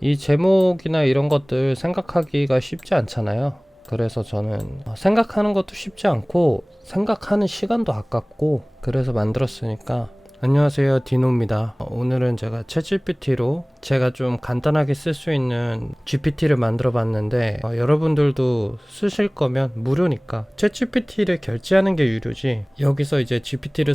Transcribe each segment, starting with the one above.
이 제목이나 이런 것들 생각하기가 쉽지 않잖아요. 그래서 저는 생각하는 것도 쉽지 않고 생각하는 시간도 아깝고 그래서 만들었으니까 안녕하세요. 디노입니다. 어, 오늘은 제가 챗GPT로 제가 좀 간단하게 쓸 수 있는 GPT를 만들어 봤는데 어, 여러분들도 쓰실 거면 무료니까 챗GPT를 결제하는 게 유료지 여기서 이제 GPT를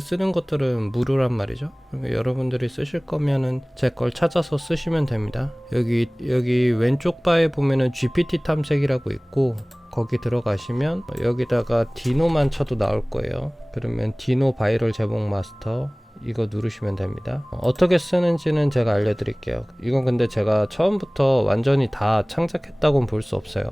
쓰는 것들은 무료란 말이죠. 여러분들이 쓰실 거면은 제 걸 찾아서 쓰시면 됩니다. 여기 여기 왼쪽 바에 보면은 GPT 탐색이라고 있고 거기 들어가시면 여기다가 디노만 쳐도 나올 거예요. 그러면 디노 바이럴 제목 마스터 이거 누르시면 됩니다. 어떻게 쓰는지는 제가 알려드릴게요. 이건 근데 제가 처음부터 완전히 다 창작했다고는 볼 수 없어요.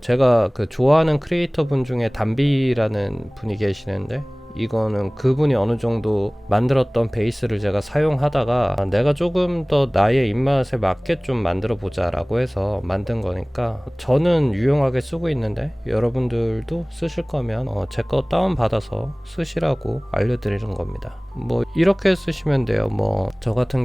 제가 그 좋아하는 크리에이터 분 중에 담비라는 분이 계시는데 이거는 그분이 어느 정도 만들었던 베이스를 제가 사용하다가 아, 내가 조금 더 나의 입맛에 맞게 좀 만들어 보자 라고 해서 만든 거니까 저는 유용하게 쓰고 있는데 여러분들도 쓰실 거면 어, 제거 다운 받아서 쓰시라고 알려드리는 겁니다. 뭐 이렇게 쓰시면 돼요. 뭐 저 같은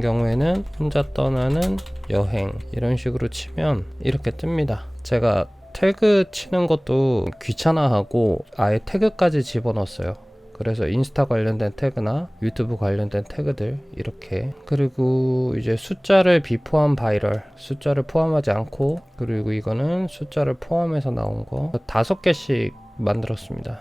경우에는 혼자 떠나는 여행 이런 식으로 치면 이렇게 뜹니다. 제가 태그 치는 것도 귀찮아하고 아예 태그까지 집어넣었어요. 그래서 인스타 관련된 태그나 유튜브 관련된 태그들 이렇게 그리고 이제 숫자를 비포함 바이럴 숫자를 포함하지 않고 그리고 이거는 숫자를 포함해서 나온 거 다섯 개씩 만들었습니다.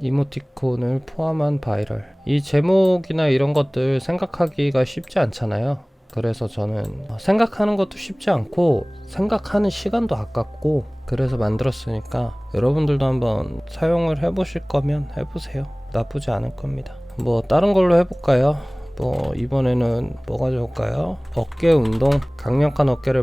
이모티콘을 포함한 바이럴. 이 제목이나 이런 것들 생각하기가 쉽지 않잖아요. 그래서 저는 생각하는 것도 쉽지 않고 생각하는 시간도 아깝고 그래서 만들었으니까 여러분들도 한번 사용을 해보실 거면 해보세요. 나쁘지 않을 겁니다. 뭐 다른 걸로 해볼까요? 뭐 이번에는 뭐가 좋을까요? 어깨 운동, 강력한 어깨를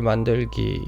만들기,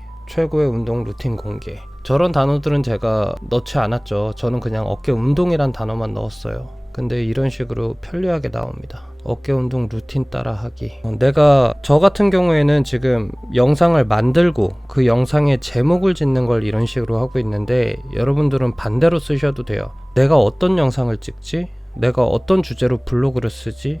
최고의 운동 루틴 공개. 저런 단어들은 제가 넣지 않았죠. 저는 그냥 어깨 운동이란 단어만 넣었어요. 근데 이런 식으로 편리하게 나옵니다. 어깨 운동 루틴 따라 하기. 어, 내가 저 같은 경우에는 지금 영상을 만들고 그 영상에 제목을 짓는 걸 이런 식으로 하고 있는데 여러분들은 반대로 쓰셔도 돼요. 내가 어떤 영상을 찍지? 내가 어떤 주제로 블로그를 쓰지?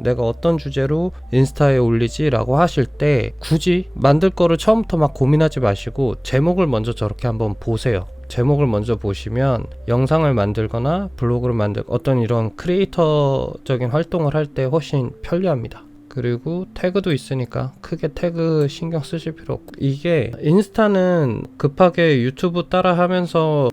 내가 어떤 주제로 인스타에 올리지? 라고 하실 때 굳이 만들 거를 처음부터 막 고민하지 마시고 제목을 먼저 저렇게 한번 보세요. 제목을 먼저 보시면 영상을 만들거나 블로그를 만들 어떤 이런 크리에이터적인 활동을 할 때 훨씬 편리합니다. 그리고 태그도 있으니까 크게 태그 신경 쓰실 필요 없고. 이게 인스타는 급하게 유튜브 따라 하면서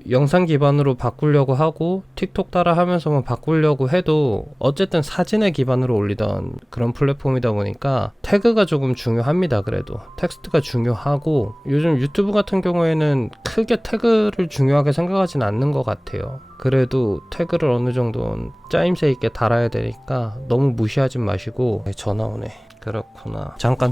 영상 기반으로 바꾸려고 하고 틱톡 따라 하면서만 바꾸려고 해도 어쨌든 사진의 기반으로 올리던 그런 플랫폼이다 보니까 태그가 조금 중요합니다 그래도. 텍스트가 중요하고 요즘 유튜브 같은 경우에는 크게 태그를 중요하게 생각하진 않는 것 같아요 그래도 태그를 어느 정도는 짜임새 있게 달아야 되니까 너무 무시하지 마시고 네, 전화 오네. 그렇구나. 잠깐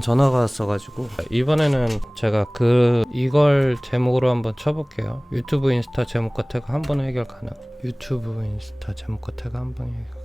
전화가 왔어가지고. 이번에는 제가 그 이걸 제목으로 한번 쳐볼게요. 유튜브 인스타 제목과 태그 한 번에 해결 가능. 유튜브 인스타 제목과 태그 한 번에 해결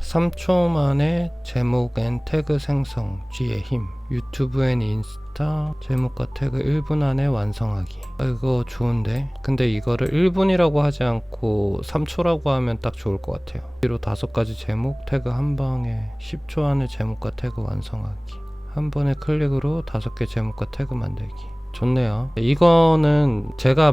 3초 만에 제목 앤 태그 생성 G의 힘. 유튜브 앤 인스타 제목과 태그 1분 안에 완성하기. 아, 이거 좋은데? 근데 이거를 1분이라고 하지 않고 3초라고 하면 딱 좋을 것 같아요. 뒤로 다섯 가지 제목 태그 한 방에 10초 안에 제목과 태그 완성하기. 한 번의 클릭으로 다섯 개 제목과 태그 만들기 좋네요. 이거는 제가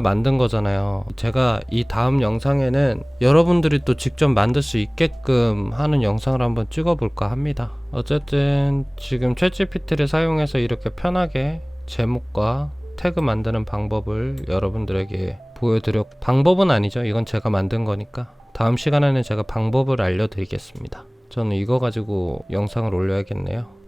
만든 거잖아요. 제가 이 다음 영상에는 여러분들이 또 직접 만들 수 있게끔 하는 영상을 한번 찍어볼까 합니다. 어쨌든 지금 챗GPT를 사용해서 이렇게 편하게 제목과 태그 만드는 방법을 여러분들에게 보여드렸 방법은 아니죠. 이건 제가 만든 거니까 다음 시간에는 제가 방법을 알려드리겠습니다. 저는 이거 가지고 영상을 올려야겠네요.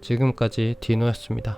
지금까지 디노였습니다.